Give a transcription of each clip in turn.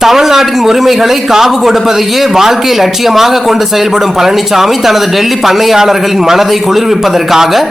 தமிழ்நாட்டின் உரிமைகளை காவு கொடுப்பதையே வாழ்க்கை லட்சியமாக கொண்டு செயல்படும் பழனிசாமி தனது டெல்லி பண்ணையாளர்களின் மனதை குளிர்விப்பதற்காக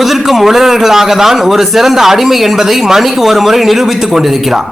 உதிர்க்கும் உளறல்களாக தான் ஒரு சிறந்த அடிமை என்பதை மணிக்கு ஒரு முறை நிரூபித்துக் கொண்டிருக்கிறார்.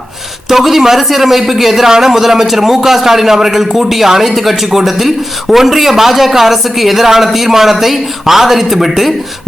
தொகுதி மறுசீரமைப்புக்கு எதிரான முதலமைச்சர் மு ஸ்டாலின் அவர்கள் கூட்டிய அனைத்து கட்சி கூட்டத்தில் ஒன்றிய பாஜக அரசுக்கு எதிரான தீர்மானத்தை ஆதரித்துவிட்டு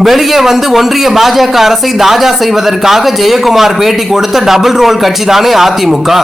வெளியே வந்து ஒன்றிய பாஜக அரசை தாஜா செய்வதற்காக ஜெயக்குமார் பேட்டி கொடுத்த டபுள் ரோல் கட்சிதானே அதிமுக.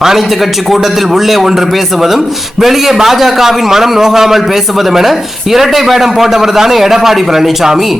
அனைத்து கட்சி கூட்டத்தில் உள்ளே ஒன்று பேசுவதும் வெளியே பாஜகவின் மனம் நோகாமல் பேசுவதும் என இரட்டை வேடம் போட்டவர் தானே எடப்பாடி பழனிசாமி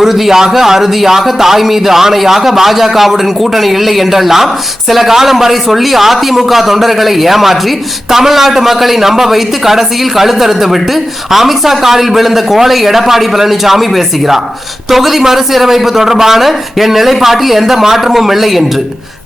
உறுதியாக அறுதியாக தாய் மீது ஆணையாக பாஜகவுடன் கூட்டணி இல்லை என்றெல்லாம் சில காலம் வரை சொல்லி அதிமுக தொண்டர்களை ஏமாற்றி தமிழ்நாட்டு மக்களை நம்ப வைத்து கடைசியில் கழுத்தறுத்து விட்டு அமித்ஷா காலில் விழுந்த கோலை எடப்பாடி பழனிசாமி பேசுகிறார். தொகுதி மறுசீரமைப்பு தொடர்பான என் நிலைப்பாட்டில் எந்த மாற்றமும் இல்லை என்று.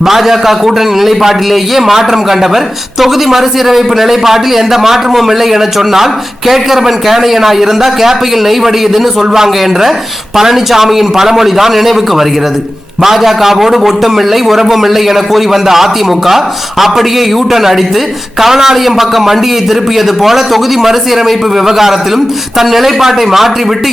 பாஜக கூட்டணி நிலைப்பாட்டிலேயே மாற்றம் கண்டவர் தொகுதி மறுசீரமைப்பு நிலைப்பாட்டில் எந்த மாற்றமும் இல்லை என சொன்னால் கேட்கிறவன் கேனையனா இருந்தா கேப்பையில் நெய் வடியுதுன்னு சொல்வாங்க என்ற பழனிசாமியின் பழமொழிதான் நினைவுக்கு வருகிறது. பாஜகவோடு ஒட்டும் இல்லை உறவும் இல்லை என கூறி வந்த அதிமுக அப்படியே யூட்டன் அடித்து கவனாலயம் பக்கம் வண்டியை திருப்பியது போல தொகுதி மறுசீரமைப்பு விவகாரத்திலும் தன் நிலைப்பாட்டை மாற்றிவிட்டு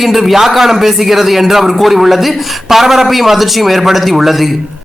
இன்று வியாக்கானம் பேசுகிறது என்று அவர் கூறியுள்ளது. பரபரப்பையும் அதிர்ச்சியும் ஏற்படுத்தி உள்ளது